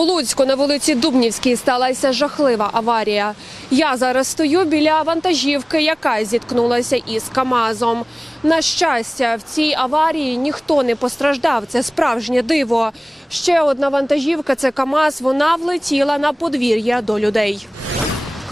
У Луцьку на вулиці Дубнівській сталася жахлива аварія. Я зараз стою біля вантажівки, яка зіткнулася із КАМАЗом. На щастя, в цій аварії ніхто не постраждав. Це справжнє диво. Ще одна вантажівка це КАМАЗ. Вона влетіла на подвір'я до людей.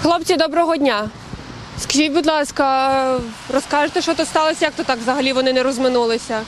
Хлопці, доброго дня. Скажіть, будь ласка, розкажете, що то сталося, як то так взагалі вони не розминулися?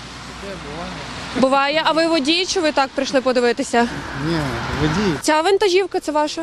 Буває, а ви водій чи ви так прийшли подивитися? Ні, водій. Ця вантажівка це ваша?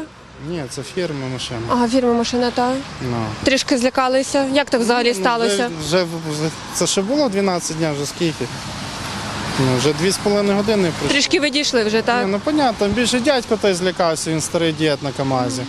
Ні, це фірма машина. Ага, фірма машина, та Ну. трішки злякалися. Як так взагалі Ну, сталося? Вже, вже, вже, це ще було 12 днів, вже скільки? Ну, вже 2,5 години пройшло. Трішки ви дійшли вже, Ні, так? ну понятно, більше дядько той злякався, він старий дід на КАМАЗі.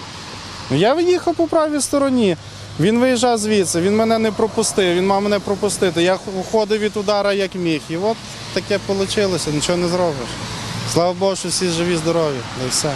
Ну я виїхав по правій стороні. Він виїжджав звідси, він мене не пропустив, він мав мене пропустити. Я уходив від удара як міг. І от таке вийшло, нічого не зробиш. Слава Богу, що всі живі, здорові, і все.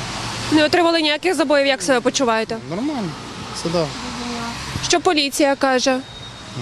Не отримали ніяких забоїв, як себе почуваєте? Нормально, все добре. Що поліція каже?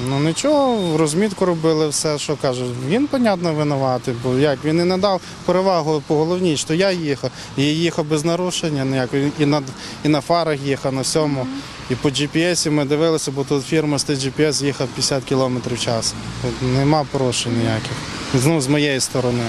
Ну нічого, розмітку робили все, що каже. Він, понятно, винуватий, бо як він не надав перевагу по головній, що я їхав. І їхав без нарушення ніякого. І на, і на фарах їхав, на всьому. І по GPS ми дивилися, бо тут фірма з GPS їхав 50 км в час. Тут нема порушень ніяких. Ну, з моєї сторони.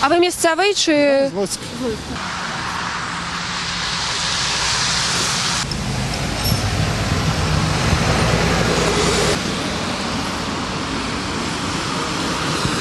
А ви місцевий чи З Луцька.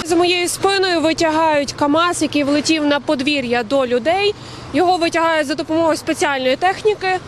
за моєю спиною витягають КАМАЗ, який влетів на подвір'я до людей. Його витягають за допомогою спеціальної техніки.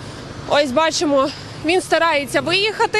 Ось бачимо, він старається виїхати,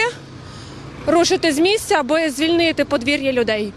рушити з місця, аби звільнити подвір'я людей.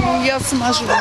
Ну, Я сама живу.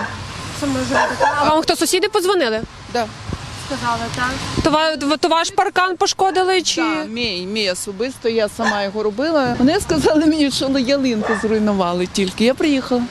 А вам хто сусіди подзвонили? Да. Сказали, так. То, ва- то ваш паркан пошкодили чи Да, мій, мій особисто, я сама його робила. Вони сказали мені, що ялинку зруйнували тільки. Я приїхала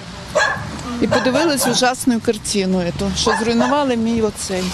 і подивилась ужасну картину, ету, що зруйнували мій оцей.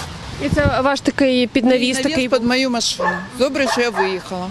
і це ваш такий піднавіз Навіс такий під мою машину. Добре, що я виїхала,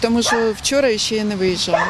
тому що вчора ще я не виїжджала.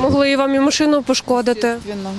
могли і вам і машину пошкодити. Естественно.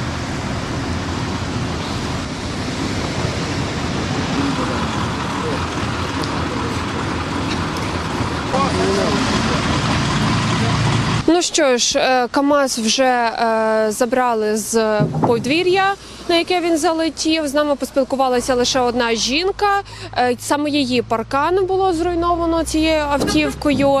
Що ж, е, КАМАЗ вже е, забрали з подвір'я, на яке він залетів. З нами поспілкувалася лише одна жінка. Е, Саме її паркан було зруйновано цією автівкою.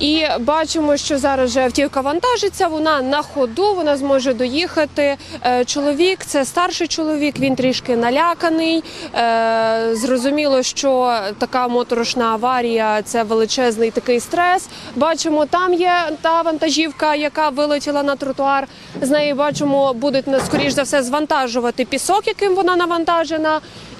І бачимо, що зараз вже автівка вантажиться. Вона на ходу, вона зможе доїхати. Е, Чоловік це старший чоловік. Він трішки наляканий. Е, Зрозуміло, що така моторошна аварія це величезний такий стрес. Бачимо, там є та вантажівка, яка вилетіла на тротуар. З неї бачимо, будуть скоріш за все звантажувати пісок, яким вона навантажена,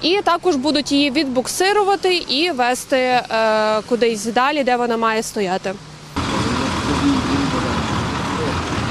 і також будуть її відбуксирувати і вести е, кудись далі, де вона має стояти. いいんじゃない?